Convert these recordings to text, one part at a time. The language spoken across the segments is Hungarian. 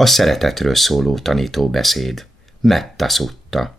a szeretetről szóló tanító beszéd. Metta szutta.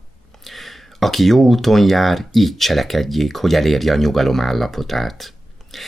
Aki jó úton jár, így cselekedjék, hogy elérje a nyugalom állapotát.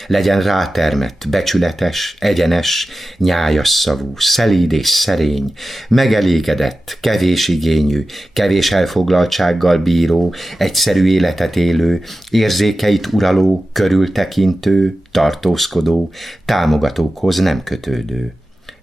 Legyen rátermett, becsületes, egyenes, nyájas szavú, szelíd és szerény, megelégedett, kevés igényű, kevés elfoglaltsággal bíró, egyszerű életet élő, érzékeit uraló, körültekintő, tartózkodó, támogatókhoz nem kötődő.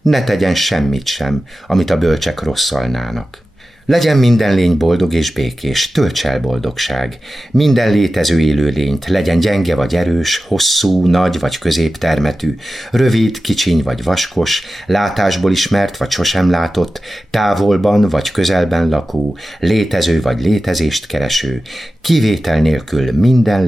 Ne tegyen semmit sem, amit a bölcsek rosszalnának. Legyen minden lény boldog és békés, tölts el boldogság. Minden létező élőlényt, legyen gyenge vagy erős, hosszú, nagy vagy középtermetű, rövid, kicsiny vagy vaskos, látásból ismert vagy sosem látott, távolban vagy közelben lakó, létező vagy létezést kereső, kivétel nélkül minden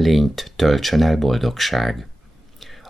lényt töltsön el boldogság.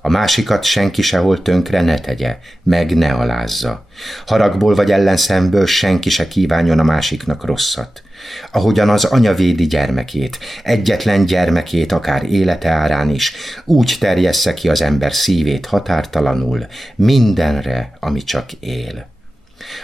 A másikat senki sehol tönkre ne tegye, meg ne alázza. Haragból vagy ellenszemből senki se kívánjon a másiknak rosszat. Ahogyan az anya védi gyermekét, egyetlen gyermekét akár élete árán is, úgy terjessze ki az ember szívét határtalanul, mindenre, ami csak él.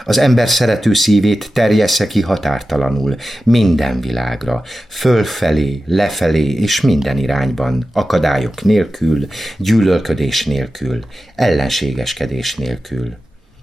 Az ember szerető szívét terjessze ki határtalanul, minden világra, fölfelé, lefelé és minden irányban, akadályok nélkül, gyűlölködés nélkül, ellenségeskedés nélkül.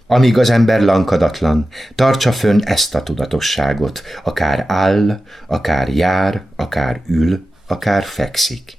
Amíg az ember lankadatlan, tartsa fönn ezt a tudatosságot, akár áll, akár jár, akár ül, akár fekszik.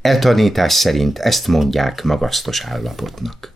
E tanítás szerint ezt mondják magasztos állapotnak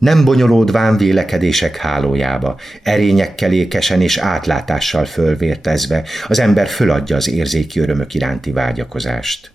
nem bonyolódván vélekedések hálójába, erényekkel ékesen és átlátással fölvértezve az ember föladja az érzéki örömök iránti vágyakozást.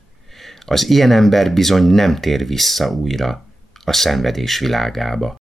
Az ilyen ember bizony nem tér vissza újra a szenvedés világába.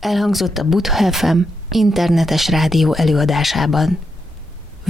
Elhangzott a Butha FM internetes rádió előadásában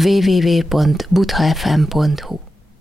www.buthafm.hu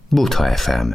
Butha FM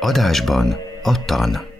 Adásban a tan.